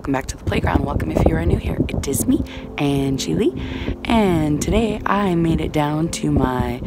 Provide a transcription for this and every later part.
welcome back to the playground. Welcome if you are new here. It is me, Angey Lee, and today I made it down to my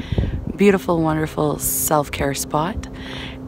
beautiful, wonderful self-care spot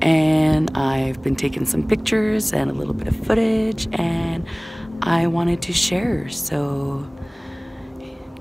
and I've been taking some pictures and a little bit of footage and I wanted to share so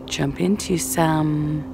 jump into some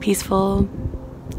peaceful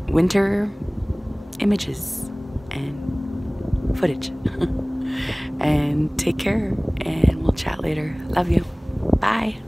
winter images and footage and take care and we'll chat later. Love you. Bye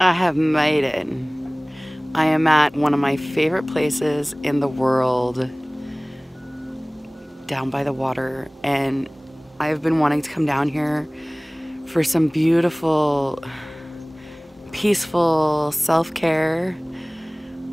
I have made it. I am at one of my favorite places in the world down by the water and I've been wanting to come down here for some beautiful peaceful self-care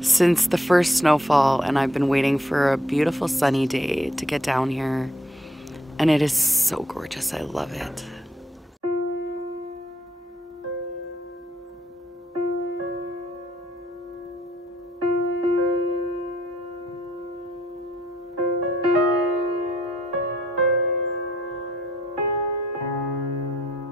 since the first snowfall and I've been waiting for a beautiful sunny day to get down here and it is so gorgeous I love it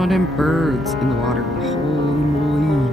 all them birds in the water. Holy moly.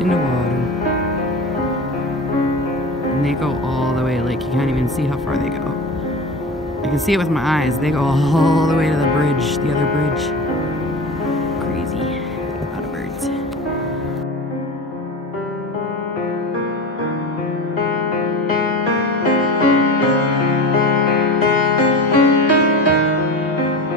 In the water. And they go all the way, like you can't even see how far they go. I can see it with my eyes. They go all the way to the bridge.